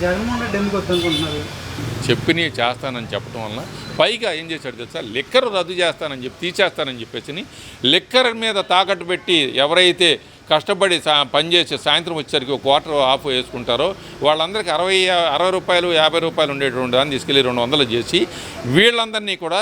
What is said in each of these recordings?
జగన్మోహన్ రెడ్డి ఎందుకు వద్దనుకుంటున్నారు? చెప్పిని చేస్తానని చెప్పడం వలన పైగా ఏం చేశాడు తెలుసా? లిక్కర్ రద్దు చేస్తానని చెప్పి తీసేస్తానని చెప్పేసి లిక్కర్ మీద తాకట్టు పెట్టి ఎవరైతే కష్టపడి సా పనిచేసి సాయంత్రం వచ్చేసరికి ఒక క్వార్టర్ ఆఫ్ వేసుకుంటారో వాళ్ళందరికీ అరవై అరవై రూపాయలు యాభై రూపాయలు ఉండేటువంటి దాన్ని తీసుకెళ్ళి రెండు వందలు చేసి వీళ్ళందరినీ కూడా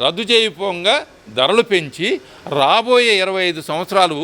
రద్దు చేయకపోగా ధరలు పెంచి రాబోయే ఇరవై ఐదు సంవత్సరాలు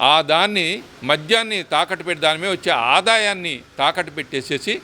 ఆ దాన్ని మద్యాన్ని తాకట్టు పెట్టి దాని మీద వచ్చే ఆదాయాన్ని తాకట్టు పెట్టేసేసి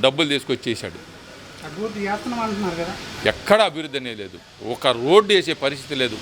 డబ్బులు తీసుకొచ్చేసాడు ఎక్కడ అభివృద్ధి అనేది లేదు. ఒక రోడ్డు వేసే పరిస్థితి లేదు.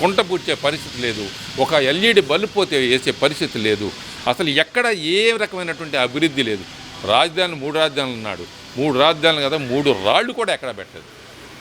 కుంట పూడ్చే పరిస్థితి లేదు. ఒక ఎల్ఈడి బల్బు పోతే వేసే పరిస్థితి లేదు. అసలు ఎక్కడ ఏ రకమైనటువంటి అభివృద్ధి లేదు. రాజధాని మూడు రాజధానులు ఉన్నాడు. మూడు రాజధానులు కదా మూడు రాళ్ళు కూడా ఎక్కడ పెట్టలేదు.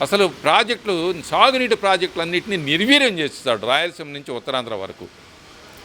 అసలు ప్రాజెక్టులు సాగునీటి ప్రాజెక్టులు అన్నింటినీ నిర్వీర్యం చేస్తాడు రాయలసీమ నుంచి ఉత్తరాంధ్ర వరకు.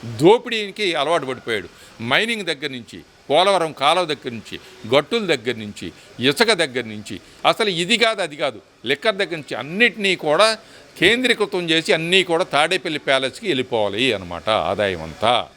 దోపిడీకి అలవాటు పడిపోయాడు. మైనింగ్ దగ్గర నుంచి పోలవరం కాలువ దగ్గర నుంచి గట్టుల దగ్గర నుంచి ఇసుక దగ్గర నుంచి. అసలు ఇది కాదు అది కాదు. లిక్కర్ దగ్గర నుంచి అన్నిటినీ కూడా కేంద్రీకృతం చేసి అన్నీ కూడా తాడేపల్లి ప్యాలెస్కి వెళ్ళిపోవాలి అనమాట ఆదాయం అంతా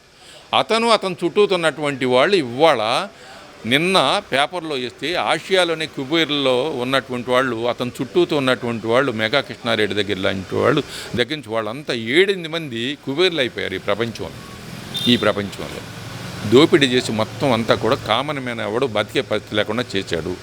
అతను అతను చుట్టూతున్నటువంటి వాళ్ళు ఇవాళ నిన్న పేపర్లో ఇస్తే ఆసియాలోని కుబేర్లో ఉన్నటువంటి వాళ్ళు అతను చుట్టూతో ఉన్నటువంటి వాళ్ళు మెగా కృష్ణారెడ్డి దగ్గర లాంటి వాళ్ళు దగ్గర నుంచి వాళ్ళంతా ఏడెనిమిది మంది కుబేర్లు అయిపోయారు ఈ ప్రపంచంలో. ఈ ప్రపంచంలో. దోపిడీ చేసి మొత్తం అంతా కూడా కామన్ మ్యాన్ ఎవడు బతికే పరిస్థితి లేకుండా చేశాడు.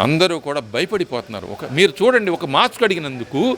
అందరూ కూడా భయపడిపోతున్నారు. ఒక మీరు చూడండి ఒక మాస్క్ అడిగినందుకు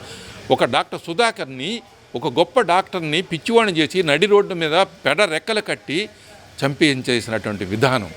ఒక డాక్టర్ సుధాకర్ని ఒక గొప్ప డాక్టర్ని పిచ్చివాణి చేసి నడి రోడ్డు మీద పెడ రెక్కలు కట్టి చంపించేసినటువంటి విధానం.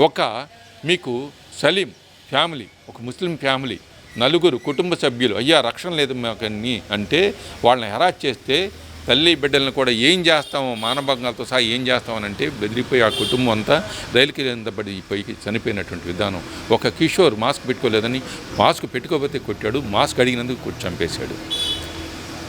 ఒక మీకు సలీం ఫ్యామిలీ ఒక ముస్లిం ఫ్యామిలీ నలుగురు కుటుంబ సభ్యులు అయ్యా రక్షణ లేదు మాకని అంటే వాళ్ళని హెరాస్ చేస్తే తల్లి బిడ్డలను కూడా ఏం చేస్తామో మానభంగాలతో సహా ఏం చేస్తామనంటే బెదిరిపోయి ఆ కుటుంబం అంతా రైలుకి కింద పడి పైకి చనిపోయినటువంటి విధానం. ఒక కిషోర్ మాస్క్ పెట్టుకోలేదని మాస్క్ పెట్టుకోకపోతే కొట్టాడు మాస్క్ అడిగినందుకు కొట్టి చంపేశాడు.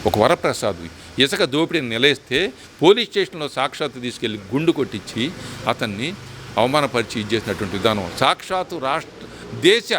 ఒక వరప్రసాద్ ఇసుక దోపిడీని నిలేస్తే పోలీస్ స్టేషన్లో సాక్షాత్తు తీసుకెళ్ళి గుండు కొట్టించి అతన్ని అవమానపరిచి ఇచ్చేసినటువంటి విధానం. సాక్షాత్తు రాష్ట్ర దేశ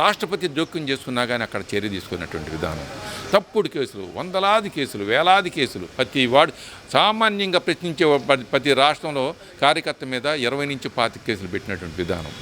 రాష్ట్రపతి జోక్యం చేసుకున్నా కానీ అక్కడ చర్య తీసుకున్నటువంటి విధానం. తప్పుడు కేసులు వందలాది కేసులు వేలాది కేసులు ప్రతి వాడు సామాన్యంగా ప్రశ్నించే ప్రతి రాష్ట్రంలో కార్యకర్త మీద ఇరవై నుంచి పాతి కేసులు పెట్టినటువంటి విధానం.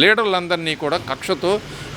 లీడర్లందరినీ కూడా కక్షతో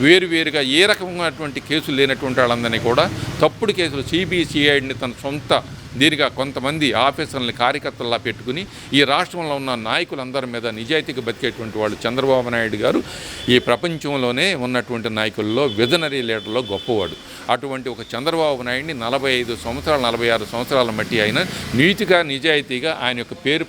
వేరువేరుగా ఏ రకమైనటువంటి కేసులు లేనటువంటి వాళ్ళందరినీ కూడా తప్పుడు కేసులు సిబిసిఐడిని తన సొంత దీనిగా కొంతమంది ఆఫీసర్లని కార్యకర్తల్లా పెట్టుకుని ఈ రాష్ట్రంలో ఉన్న నాయకులందరి మీద నిజాయితీగా బతికేటువంటి వాళ్ళు చంద్రబాబు నాయుడు గారు ఈ ప్రపంచంలోనే ఉన్నటువంటి నాయకుల్లో విజనరీ లీడర్లో గొప్పవాడు. అటువంటి ఒక చంద్రబాబు నాయుడిని నలభై ఐదు సంవత్సరాలు నలభై ఆరు సంవత్సరాల మట్టి ఆయన నీతిగా నిజాయితీగా ఆయన యొక్క పేరు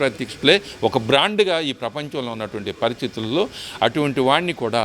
ప్రతిష్టలే ఒక బ్రాండ్గా ఈ ప్రపంచంలో ఉన్నటువంటి పరిస్థితుల్లో అటువంటి వాడిని కూడా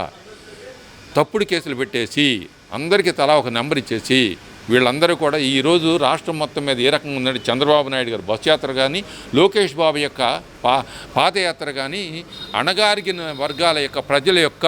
తప్పుడు కేసులు పెట్టేసి అందరికీ తలా ఒక నెంబర్ ఇచ్చేసి వీళ్ళందరూ కూడా ఈరోజు రాష్ట్రం మొత్తం మీద ఏ రకంగా ఉన్నది చంద్రబాబు నాయుడు గారు బస్ యాత్ర కానీ లోకేష్ బాబు యొక్క పా పాదయాత్ర కానీ అణగారిగిన వర్గాల యొక్క ప్రజల యొక్క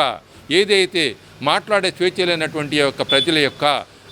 ఏదైతే మాట్లాడే స్వేచ్ఛ లేనటువంటి యొక్క ప్రజల యొక్క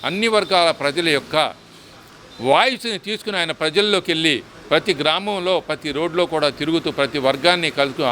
అన్ని వర్గాల ప్రజల యొక్క వాయిస్ని తీసుకుని ఆయన ప్రజల్లోకి వెళ్ళి ప్రతి గ్రామంలో ప్రతి రోడ్లో కూడా తిరుగుతూ ప్రతి వర్గాన్ని కలుతూ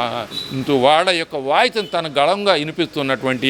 వాళ్ళ యొక్క వాయిస్ని తన గళంగా వినిపిస్తున్నటువంటి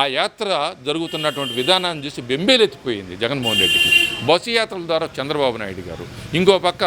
ఆ యాత్ర జరుగుతున్నటువంటి విధానాన్ని చూసి బెంబేలెత్తిపోయింది జగన్మోహన్ రెడ్డికి. బస్సు యాత్రల ద్వారా చంద్రబాబు నాయుడు గారు. ఇంకో పక్క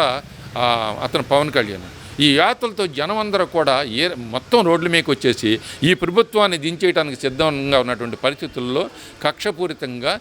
అతను పవన్ కళ్యాణ్. ఈ యాత్రలతో జనం అందరూ కూడా ఏ మొత్తం రోడ్ల మీకు వచ్చేసి ఈ ప్రభుత్వాన్ని దించేయడానికి సిద్ధంగా ఉన్నటువంటి పరిస్థితుల్లో కక్షపూరితంగా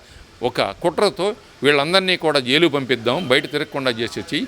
ఒక కుట్రతో వీళ్ళందరినీ కూడా జైలు పంపిద్దాం బయట తిరగకుండా చేసేసి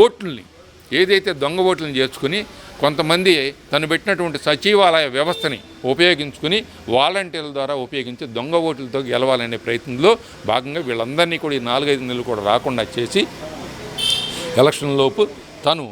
ఓట్లని ఏదైతే దొంగ ఓట్లను చేర్చుకుని కొంతమంది తను పెట్టినటువంటి సచివాలయ వ్యవస్థని ఉపయోగించుకుని వాలంటీర్ల ద్వారా ఉపయోగించి దొంగ ఓట్లతో గెలవాలనే ప్రయత్నంలో భాగంగా వీళ్ళందరినీ కూడా ఈ నాలుగైదు నెలలు కూడా రాకుండా చేసి ఎలక్షన్ లోపు తను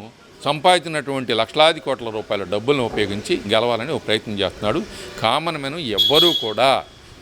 సంపాదించినటువంటి లక్షలాది కోట్ల రూపాయల డబ్బులను ఉపయోగించి గెలవాలని ఒక ప్రయత్నం చేస్తున్నాడు. కామన్ మెను ఎవ్వరూ కూడా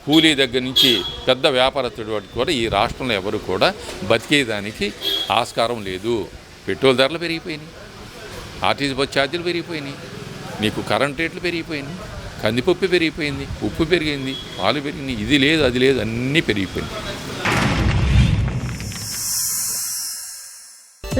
కూలీ దగ్గర నుంచి పెద్ద వ్యాపారస్తుడి వాటికి కూడా ఈ రాష్ట్రంలో ఎవరు కూడా బతికేదానికి ఆస్కారం లేదు. పెట్రోల్ ధరలు పెరిగిపోయినాయి. ఆర్టీసీ బస్ ఛార్జీలు పెరిగిపోయినాయి. నీకు కరెంట్ రేట్లు పెరిగిపోయినాయి. కందిపప్పు పెరిగిపోయింది. ఉప్పు పెరిగింది. పాలు పెరిగింది. ఇది లేదు అది లేదు అన్నీ పెరిగిపోయింది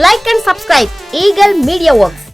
like and subscribe eagle media works